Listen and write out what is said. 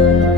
you.